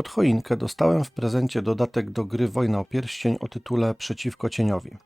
Pod choinkę dostałem w prezencie dodatek do gry Wojna o Pierścień o tytule Przeciwko Cieniowi.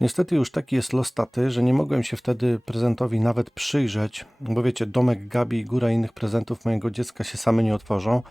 Niestety już taki jest los taty, że nie mogłem się wtedy prezentowi nawet przyjrzeć, bo wiecie, domek Gabi i góra innych prezentów mojego dziecka się same nie otworzą,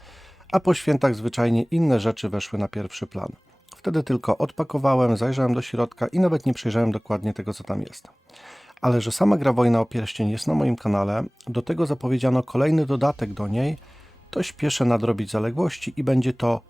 a po świętach zwyczajnie inne rzeczy weszły na pierwszy plan. Wtedy tylko odpakowałem, zajrzałem do środka i nawet nie przejrzałem dokładnie tego, co tam jest. Ale że sama gra Wojna o Pierścień jest na moim kanale, do tego zapowiedziano kolejny dodatek do niej, to śpieszę nadrobić zaległości i będzie to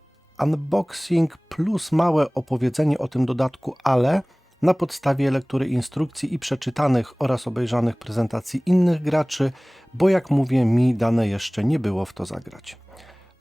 unboxing plus małe opowiedzenie o tym dodatku, ale na podstawie lektury instrukcji i przeczytanych oraz obejrzanych prezentacji innych graczy, bo jak mówię, mi dane jeszcze nie było w to zagrać.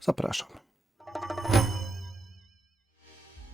Zapraszam.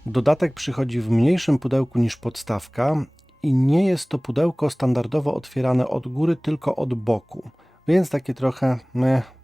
Dodatek przychodzi w mniejszym pudełku niż podstawka i nie jest to pudełko standardowo otwierane od góry, tylko od boku. Więc takie trochę. Meh.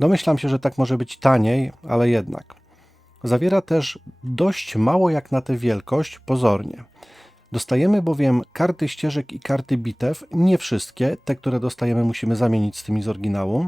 Domyślam się, że tak może być taniej, ale jednak. Zawiera też dość mało jak na tę wielkość, pozornie. Dostajemy bowiem karty ścieżek i karty bitew, nie wszystkie, te, które dostajemy musimy zamienić z tymi z oryginału.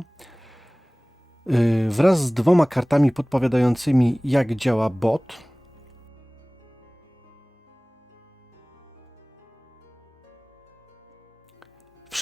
Yy, wraz z dwoma kartami podpowiadającymi jak działa bot.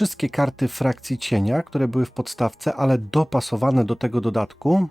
Wszystkie karty frakcji cienia, które były w podstawce, ale dopasowane do tego dodatku.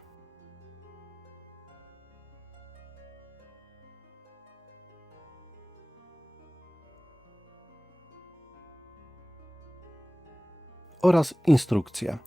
oraz instrukcję.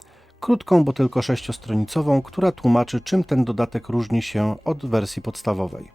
Krótką, bo tylko sześciostronicową, która tłumaczy, czym ten dodatek różni się od wersji podstawowej.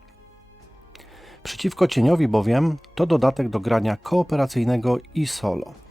Przeciwko cieniowi bowiem to dodatek do grania kooperacyjnego i solo.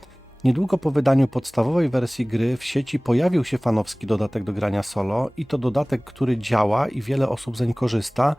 Niedługo po wydaniu podstawowej wersji gry w sieci pojawił się fanowski dodatek do grania solo i to dodatek, który działa i wiele osób zeń korzysta,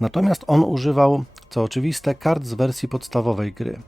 natomiast on używał, co oczywiste, kart z wersji podstawowej gry.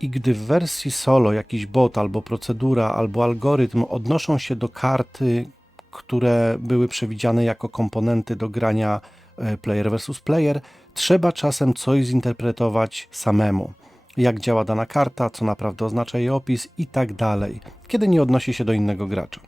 I gdy w wersji solo jakiś bot albo procedura albo algorytm odnoszą się do karty, które były przewidziane jako komponenty do grania e, player versus player, trzeba czasem coś zinterpretować samemu. Jak działa dana karta, co naprawdę oznacza jej opis i tak dalej, kiedy nie odnosi się do innego gracza.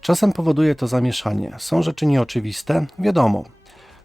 Czasem powoduje to zamieszanie. Są rzeczy nieoczywiste, wiadomo.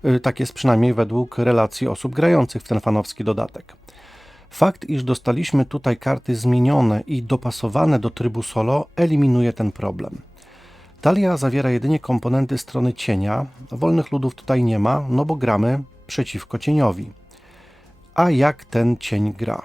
E, tak jest przynajmniej według relacji osób grających w ten fanowski dodatek. Fakt, iż dostaliśmy tutaj karty zmienione i dopasowane do trybu solo, eliminuje ten problem. Talia zawiera jedynie komponenty strony cienia, wolnych ludów tutaj nie ma, no bo gramy przeciwko cieniowi. A jak ten cień gra?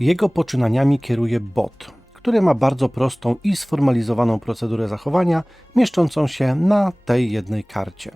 Jego poczynaniami kieruje bot, który ma bardzo prostą i sformalizowaną procedurę zachowania, mieszczącą się na tej jednej karcie.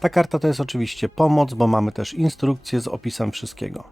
Ta karta to jest oczywiście pomoc, bo mamy też instrukcję z opisem wszystkiego.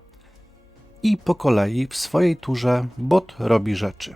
I po kolei w swojej turze bot robi rzeczy.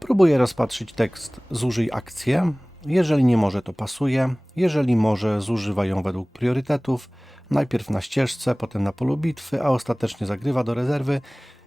Próbuje rozpatrzyć tekst zużyj akcję. Jeżeli nie może, to pasuje. Jeżeli może, zużywa ją według priorytetów. Najpierw na ścieżce, potem na polu bitwy, a ostatecznie zagrywa do rezerwy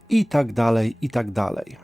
i tak dalej, i tak dalej.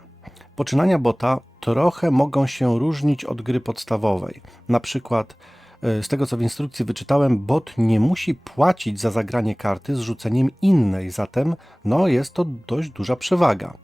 Poczynania bota trochę mogą się różnić od gry podstawowej. Na przykład z tego co w instrukcji wyczytałem, bot nie musi płacić za zagranie karty z rzuceniem innej, zatem no, jest to dość duża przewaga.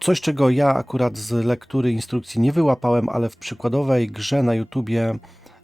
Coś, czego ja akurat z lektury instrukcji nie wyłapałem, ale w przykładowej grze na YouTubie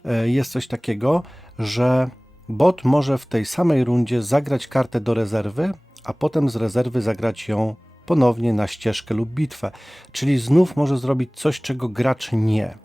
e, jest coś takiego, że bot może w tej samej rundzie zagrać kartę do rezerwy, a potem z rezerwy zagrać ją ponownie na ścieżkę lub bitwę. Czyli znów może zrobić coś, czego gracz nie.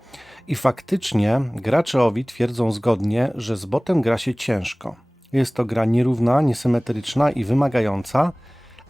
I faktycznie gracze OWI twierdzą zgodnie, że z botem gra się ciężko. Jest to gra nierówna, niesymetryczna i wymagająca,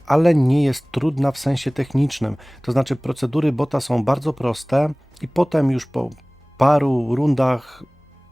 ale nie jest trudna w sensie technicznym. To znaczy procedury bota są bardzo proste i potem już po paru rundach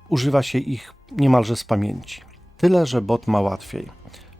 używa się ich niemalże z pamięci. Tyle, że bot ma łatwiej.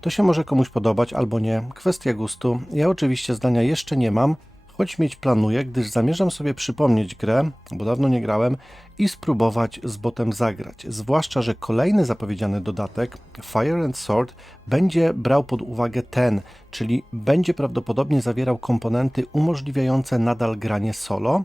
To się może komuś podobać albo nie, kwestia gustu. Ja oczywiście zdania jeszcze nie mam, choć mieć planuję, gdyż zamierzam sobie przypomnieć grę, bo dawno nie grałem, i spróbować z botem zagrać. Zwłaszcza, że kolejny zapowiedziany dodatek, Fire and Sword, będzie brał pod uwagę ten, czyli będzie prawdopodobnie zawierał komponenty umożliwiające nadal granie solo,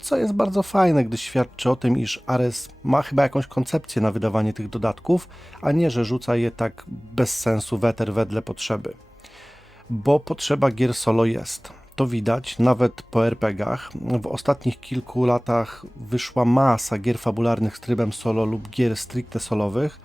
co jest bardzo fajne, gdyż świadczy o tym, iż Ares ma chyba jakąś koncepcję na wydawanie tych dodatków, a nie, że rzuca je tak bez sensu weter wedle potrzeby. Bo potrzeba gier solo jest. To widać nawet po RPGach. W ostatnich kilku latach wyszła masa gier fabularnych z trybem solo lub gier stricte solowych.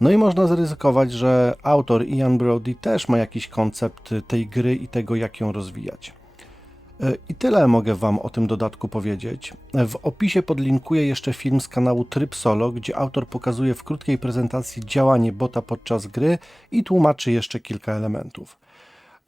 No i można zaryzykować, że autor Ian Brody też ma jakiś koncept tej gry i tego, jak ją rozwijać. E, I tyle mogę Wam o tym dodatku powiedzieć. W opisie podlinkuję jeszcze film z kanału Tryb Solo, gdzie autor pokazuje w krótkiej prezentacji działanie bota podczas gry i tłumaczy jeszcze kilka elementów.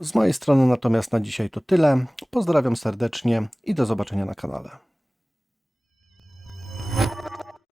Z mojej strony natomiast na dzisiaj to tyle. Pozdrawiam serdecznie i do zobaczenia na kanale.